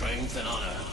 strength and honor.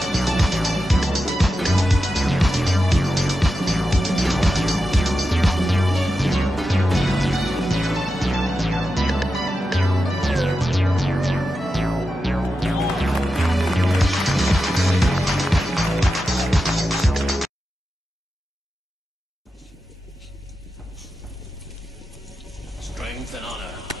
strength and honor.